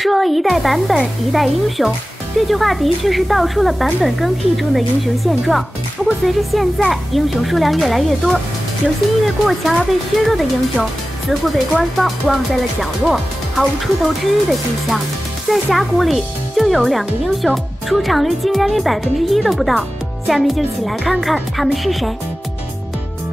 说一代版本一代英雄，这句话的确是道出了版本更替中的英雄现状。不过随着现在英雄数量越来越多，有些因为过强而被削弱的英雄，似乎被官方忘在了角落，毫无出头之日的迹象。在峡谷里就有两个英雄，出场率竟然连百分之一都不到。下面就一起来看看他们是谁。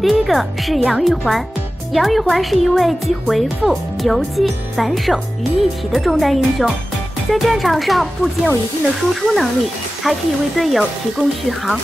第一个是杨玉环。杨玉环是一位集回复、游击、反手于一体的中单英雄，在战场上不仅有一定的输出能力，还可以为队友提供续航。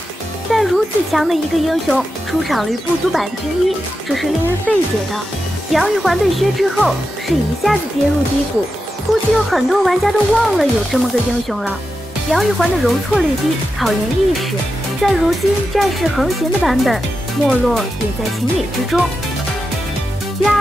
但如此强的一个英雄，出场率不足百分之一，这是令人费解的。杨玉环被削之后，是一下子跌入低谷，估计有很多玩家都忘了有这么个英雄了。杨玉环的容错率低，考验意识，在如今战事横行的版本，没落也在情理之中。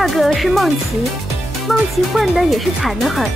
第二个是梦琪，梦琪混的也是惨得很，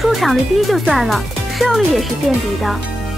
出场率低就算了，胜率也是垫底的。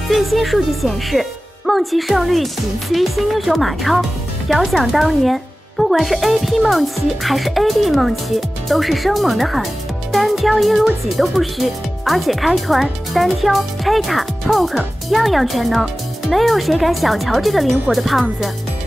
最新数据显示，梦琪胜率仅次于新英雄马超。遥想当年，不管是 AP 梦琪还是 AD 梦琪，都是生猛的很，单挑一撸几都不虚，而且开团、单挑、拆塔、poke 样样全能，没有谁敢小瞧这个灵活的胖子。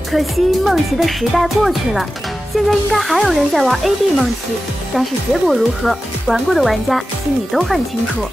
可惜梦琪的时代过去了。现在应该还有人在玩 AD 梦奇，但是结果如何，玩过的玩家心里都很清楚。